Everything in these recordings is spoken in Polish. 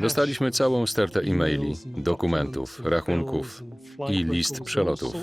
Dostaliśmy całą stertę e-maili, dokumentów, rachunków i list przelotów.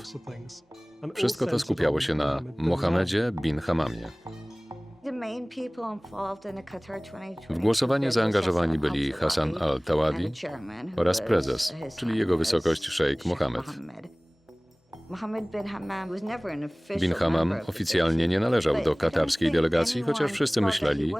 Wszystko to skupiało się na Mohamedzie bin Hamamie. W głosowanie zaangażowani byli Hassan al-Tawadi oraz prezes, czyli jego wysokość szejk Mohammed. Bin Hamam oficjalnie nie należał do katarskiej delegacji, chociaż wszyscy myśleli,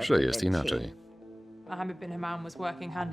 że jest inaczej.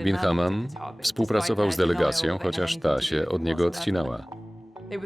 Bin Hammam współpracował z delegacją, chociaż ta się od niego odcinała.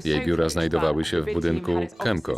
Jej biura znajdowały się w budynku Chemco,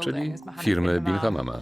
czyli firmy Bin Hammama.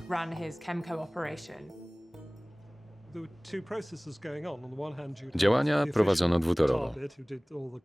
Działania prowadzono dwutorowo.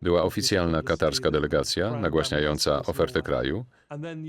Była oficjalna katarska delegacja nagłaśniająca ofertę kraju,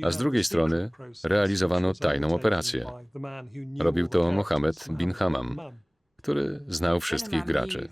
a z drugiej strony realizowano tajną operację. Robił to Mohammed bin Hammam, który znał wszystkich graczy.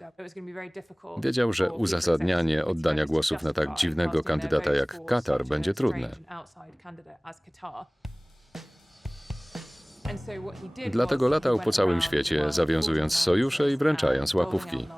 Wiedział, że uzasadnianie oddania głosów na tak dziwnego kandydata jak Katar będzie trudne. Dlatego latał po całym świecie, zawiązując sojusze i wręczając łapówki.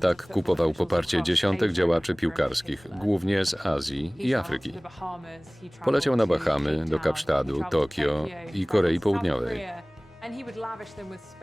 Tak kupował poparcie dziesiątek działaczy piłkarskich, głównie z Azji i Afryki. Poleciał na Bahamy, do Kapsztadu, Tokio i Korei Południowej.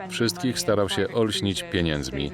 Wszystkich starał się olśnić pieniędzmi,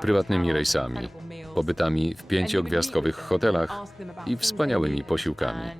prywatnymi rejsami, pobytami w pięciogwiazdkowych hotelach i wspaniałymi posiłkami.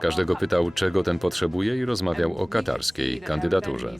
Każdego pytał, czego ten potrzebuje i rozmawiał o katarskiej kandydaturze.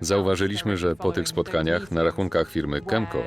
Zauważyliśmy, że po tych spotkaniach na rachunkach firmy Chemco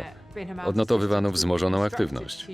odnotowywano wzmożoną aktywność.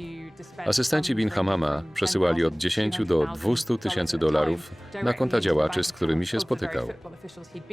Asystenci bin Hamama przesyłali od 10 do 200 tysięcy dolarów na konta działaczy, z którymi się spotykał.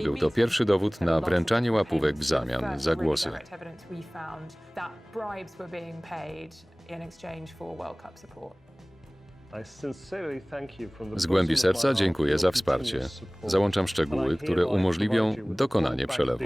Był to pierwszy dowód na wręczanie łapówek w zamian za głosy. Z głębi serca dziękuję za wsparcie. Załączam szczegóły, które umożliwią dokonanie przelewu.